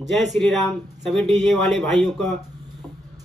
जय श्री राम। सभी डीजे वाले भाइयों का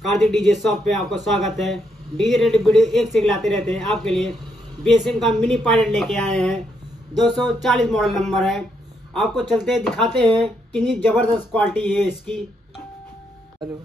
कार्तिक डीजे शॉप पे आपका स्वागत है। डीजे रेड वीडियो एक से लाते रहते हैं। आपके लिए बीएसएम का मिनी पायलट लेके आए हैं। 240 मॉडल नंबर है। आपको चलते दिखाते हैं कितनी ज़बरदस्त क्वालिटी है इसकी। हेलो।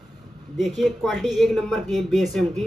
देखिए क्वालिटी एक नंबर की है बीएसएम की।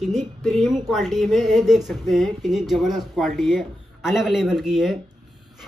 कितनी प्रीमियम क्वालिटी में ये देख सकते हैं कितनी ज़बरदस्त क्वालिटी है। अलग लेवल की है।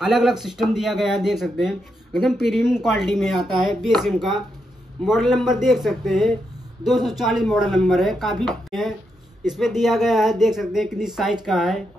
अलग अलग सिस्टम दिया गया है, देख सकते हैं। एकदम प्रीमियम क्वालिटी में आता है बीएसएम का। मॉडल नंबर देख सकते हैं। 240 मॉडल नंबर है, काफ़ी है। इस पर दिया गया है, देख सकते हैं कितनी साइज़ का है।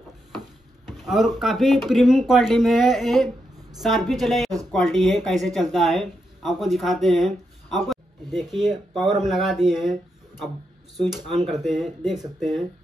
और काफ़ी प्रीमियम क्वालिटी में है, ये सार्फी चले क्वालिटी है, कैसे चलता है, आपको दिखाते हैं। आपको देखिए पावर हम लगा दिए हैं। अब स्विच ऑन करते हैं, देख सकते हैं।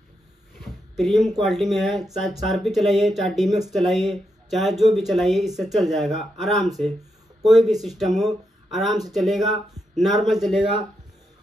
प्रीमियम क्वालिटी में है चाहे शार्पी चलाइए, चाहे डीमेक्स चलाइए। चाहे जो भी चलाइए, इससे चल जाएगा, आराम से। कोई भी सिस्टम हो, आराम से चलेगा नॉर्मल चलेगा।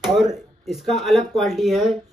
और इसका अलग क्वालिटी है,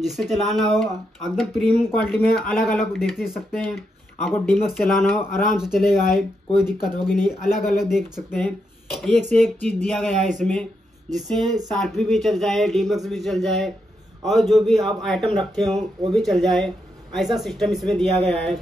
जिससे चलाना हो। एकदम प्रीमियम क्वालिटी में अलग अलग देख सकते हैं। आपको डीमेक्स चलाना हो, आराम से चलेगा है कोई दिक्कत होगी नहीं। अलग अलग देख सकते हैं। एक से एक चीज़ दिया गया है इसमें, जिससे सार्फी भी चल जाए डीमेक्स भी चल जाए, और जो भी आप आइटम रखे हों, वो भी चल जाए। ऐसा सिस्टम इसमें दिया गया है।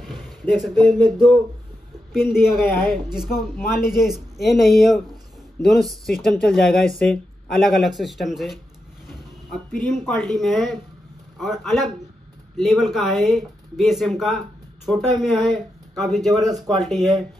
देख सकते हैं, इसमें दो पिन दिया गया है, जिसको मान लीजिए ये नहीं है, दोनों सिस्टम चल जाएगा इससे अलग अलग सिस्टम से। अब प्रीमियम क्वालिटी में है और अलग लेवल का है बीएसएम का। छोटा में है, काफ़ी ज़बरदस्त क्वालिटी है।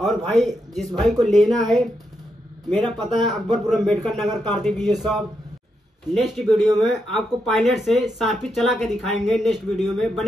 और भाई, जिस भाई को लेना है, मेरा पता है अकबरपुर अंबेडकर नगर, कार्तिक ये शॉप नेक्स्ट वीडियो में आपको पायलट से सार्फी चला के दिखाएँगे नेक्स्ट वीडियो में बने